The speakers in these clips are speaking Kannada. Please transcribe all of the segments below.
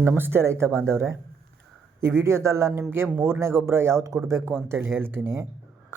ನಮಸ್ತೆ ರೈತ ಬಾಂಧವ್ರೆ. ಈ ವಿಡಿಯೋದಲ್ಲಿ ನಾನು ನಿಮಗೆ ಮೂರನೇ ಗೊಬ್ಬರ ಯಾವ್ದು ಕೊಡಬೇಕು ಅಂತೇಳಿ ಹೇಳ್ತೀನಿ.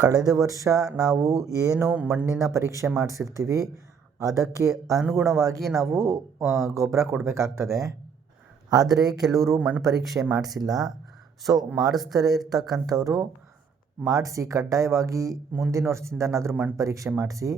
ಕಳೆದ ವರ್ಷ ನಾವು ಏನು ಮಣ್ಣಿನ ಪರೀಕ್ಷೆ ಮಾಡಿಸಿರ್ತೀವಿ, ಅದಕ್ಕೆ ಅನುಗುಣವಾಗಿ ನಾವು ಗೊಬ್ಬರ ಕೊಡಬೇಕಾಗ್ತದೆ. ಆದರೆ ಕೆಲವರು ಮಣ್ಣು ಪರೀಕ್ಷೆ ಮಾಡಿಸಿಲ್ಲ. ಸೊ ಮಾಡಿಸ್ತಾರೆ ಇರ್ತಕ್ಕಂಥವ್ರು ಮಾಡಿಸಿ, ಕಡ್ಡಾಯವಾಗಿ ಮುಂದಿನ ವರ್ಷದಿಂದನಾದರೂ ಮಣ್ಣು ಪರೀಕ್ಷೆ ಮಾಡಿಸಿ,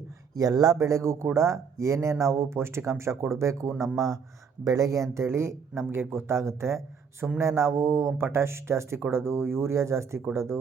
ಎಲ್ಲ ಬೆಳೆಗೂ ಕೂಡ ಏನೇ ನಾವು ಪೌಷ್ಟಿಕಾಂಶ ಕೊಡಬೇಕು ನಮ್ಮ ಬೆಳೆಗೆ ಅಂತೇಳಿ ನಮಗೆ ಗೊತ್ತಾಗುತ್ತೆ. ಸುಮ್ಮನೆ ನಾವು ಪೊಟ್ಯಾಶ್ ಜಾಸ್ತಿ ಕೊಡೋದು, ಯೂರಿಯಾ ಜಾಸ್ತಿ ಕೊಡೋದು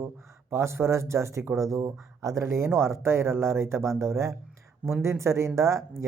ಫಾಸ್ಫರಸ್ ಜಾಸ್ತಿ ಕೊಡೋದು, ಅದರಲ್ಲಿ ಏನೂ ಅರ್ಥ ಇರಲ್ಲ ರೈತ ಬಾಂಧವರೇ. ಮುಂದಿನ ಸರಿಯಿಂದ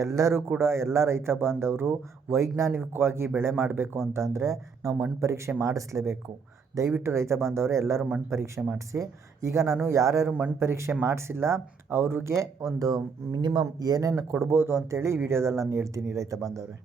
ಎಲ್ಲರೂ ಕೂಡ, ಎಲ್ಲ ರೈತ ಬಾಂಧವರು ವೈಜ್ಞಾನಿಕವಾಗಿ ಬೆಳೆ ಮಾಡಬೇಕು ಅಂತಂದರೆ ನಾವು ಮಣ್ಣು ಪರೀಕ್ಷೆ ಮಾಡಿಸ್ಲೇಬೇಕು. ದಯವಿಟ್ಟು ರೈತ ಬಾಂಧವರೇ, ಎಲ್ಲರೂ ಮಣ್ಣು ಪರೀಕ್ಷೆ ಮಾಡಿಸಿ. ಈಗ ನಾನು ಯಾರ್ಯಾರು ಮಣ್ಣು ಪರೀಕ್ಷೆ ಮಾಡಿಸಿಲ್ಲ, ಅವ್ರಿಗೆ ಒಂದು ಮಿನಿಮಮ್ ಏನೇನು ಕೊಡ್ಬೋದು ಅಂತೇಳಿ ಈ ವಿಡಿಯೋದಲ್ಲಿ ನಾನು ಹೇಳ್ತೀನಿ ರೈತ ಬಾಂಧವ್ರೆ.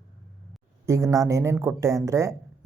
ಈಗ ನಾನು ಏನೇನು ಕೊಟ್ಟೆ ಅಂದರೆ,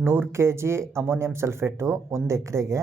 ನೂರು ಕೆ ಜಿ ಅಮೋನಿಯಂ ಸಲ್ಫೇಟು ಒಂದು ಎಕರೆಗೆ,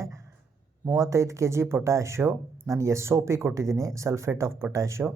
ಮೂವತ್ತೈದು ಕೆ ಜಿ ಪೊಟ್ಯಾಶು ನಾನು ಎಸ್ ಒ ಪಿ ಕೊಟ್ಟಿದ್ದೀನಿ, ಸಲ್ಫೇಟ್ ಆಫ್ ಪೊಟ್ಯಾಶು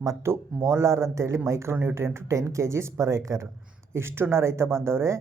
ಮತ್ತು ಮೋಲಾರ್ ಅಂತೇಳಿ micro nutrient ten K Gs per acre ಇಷ್ಟನ್ನ ರೈತ ಬಂದವರೇ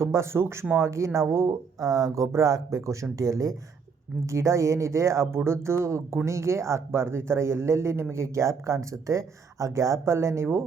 ತುಂಬ ಸೂಕ್ಷ್ಮವಾಗಿ ನಾವು ಗೊಬ್ಬರ ಹಾಕಬೇಕು ಶುಂಠಿಯಲ್ಲಿ. ಗಿಡ ಏನಿದೆ ಆ ಬುಡದ್ದು ಗುಣಿಗೆ ಹಾಕ್ಬಾರ್ದು. ಈ ಥರ ಎಲ್ಲೆಲ್ಲಿ ನಿಮಗೆ ಗ್ಯಾಪ್ ಕಾಣಿಸುತ್ತೆ, ಆ ಗ್ಯಾಪಲ್ಲೇ ನೀವು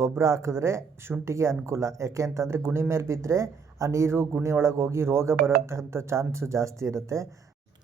ಗೊಬ್ಬರ ಹಾಕಿದ್ರೆ ಶುಂಠಿಗೆ ಅನುಕೂಲ. ಯಾಕೆ ಅಂತಂದರೆ ಗುಣಿ ಮೇಲೆ ಬಿದ್ದರೆ ಆ ನೀರು ಗುಣಿ ಒಳಗೆ ಹೋಗಿ ರೋಗ ಬರೋಂಥ ಚಾನ್ಸು ಜಾಸ್ತಿ ಇರುತ್ತೆ.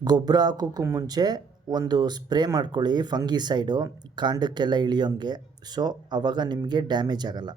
ಗೊಬ್ಬರ ಹಾಕೋಕ್ಕೂ ಮುಂಚೆ ಒಂದು ಸ್ಪ್ರೇ ಮಾಡ್ಕೊಳ್ಳಿ ಫಂಗಿಸೈಡು ಕಾಂಡಕ್ಕೆಲ್ಲ ಇಳಿಯೋಂಗೆ. ಸೊ ಆವಾಗ ನಿಮಗೆ ಡ್ಯಾಮೇಜ್ ಆಗೋಲ್ಲ.